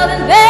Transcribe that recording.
love and